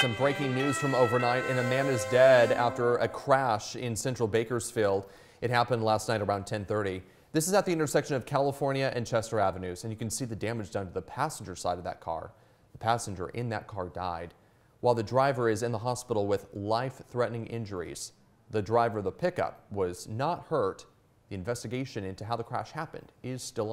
Some breaking news from overnight and a man is dead after a crash in central Bakersfield. It happened last night around 1030. This is at the intersection of California and Chester Avenues and you can see the damage done to the passenger side of that car. The passenger in that car died while the driver is in the hospital with life-threatening injuries. The driver of the pickup was not hurt. The investigation into how the crash happened is still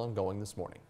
ongoing this morning.